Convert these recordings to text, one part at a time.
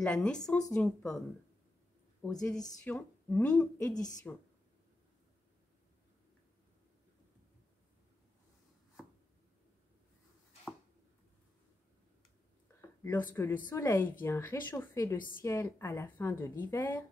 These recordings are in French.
La naissance d'une pomme aux éditions Mine Édition. Lorsque le soleil vient réchauffer le ciel à la fin de l'hiver,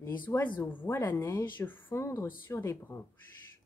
les oiseaux voient la neige fondre sur les branches.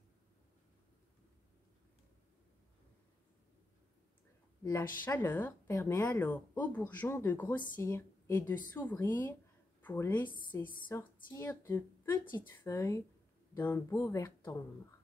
La chaleur permet alors aux bourgeons de grossir et de s'ouvrir pour laisser sortir de petites feuilles d'un beau vert tendre.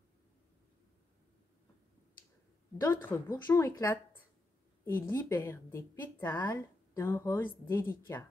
D'autres bourgeons éclatent et libèrent des pétales d'un rose délicat.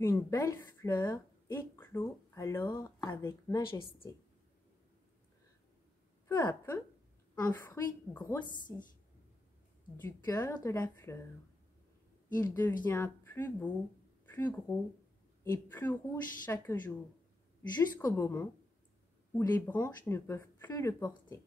Une belle fleur éclot alors avec majesté. Peu à peu, un fruit grossit du cœur de la fleur. Il devient plus beau, plus gros et plus rouge chaque jour, jusqu'au moment où les branches ne peuvent plus le porter.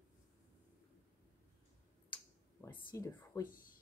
Voici le fruit.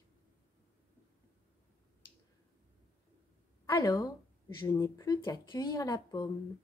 Alors, je n'ai plus qu'à cueillir la pomme,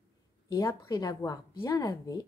et après l'avoir bien lavée,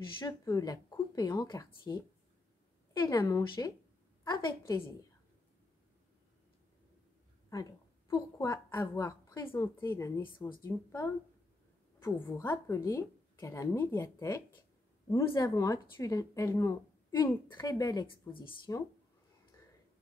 je peux la couper en quartiers et la manger avec plaisir. Alors, pourquoi avoir présenté la naissance d'une pomme Pour vous rappeler qu'à la médiathèque, nous avons actuellement une très belle exposition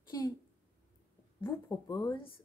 qui vous propose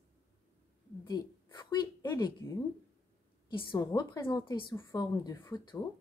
des fruits et légumes qui sont représentés sous forme de photos.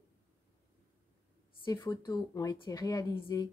Ces photos ont été réalisées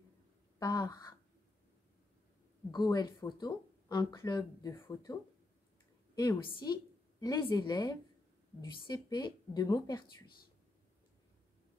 par Goel Photo, un club de photos, et aussi les élèves du CP de Maupertuis.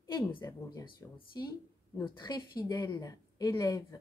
Et nous avons bien sûr aussi nos très fidèles élèves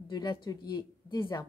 de l'atelier des Arts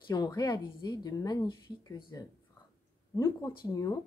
qui ont réalisé de magnifiques œuvres. Nous continuons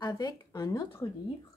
avec un autre livre.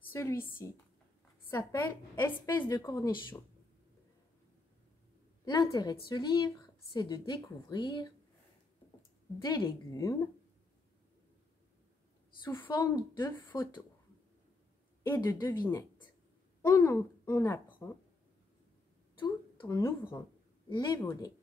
Celui-ci s'appelle Espèce de cornichon. L'intérêt de ce livre, c'est de découvrir des légumes sous forme de photos et de devinettes. On, apprend tout en ouvrant les volets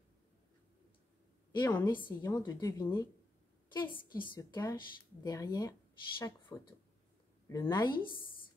et en essayant de deviner qu'est-ce qui se cache derrière chaque photo. Le maïs,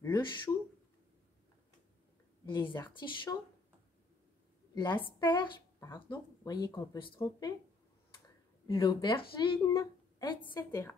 le chou, les artichauts, l'asperge, pardon, vous voyez qu'on peut se tromper, l'aubergine, etc.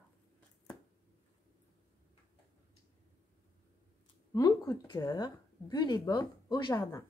Mon coup de cœur, Bulle et Bob au jardin.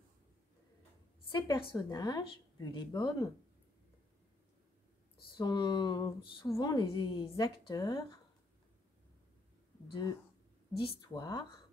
Ces personnages, Bulle et Bob, sont souvent les acteurs d'histoire.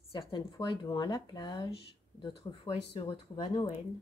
Certaines fois, ils vont à la plage, d'autres fois, ils se retrouvent à Noël.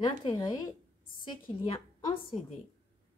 L'intérêt, c'est qu'il y a un CD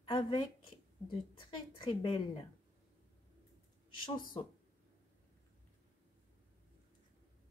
avec de très très belles chansons.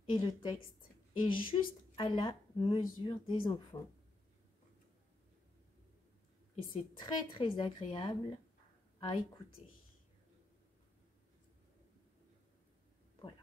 Et le texte est juste à la mesure des enfants. Et c'est très très agréable à écouter. Voilà.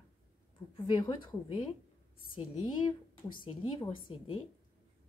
Vous pouvez retrouver ces livres ou ces livres CD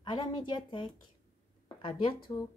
à la médiathèque. À bientôt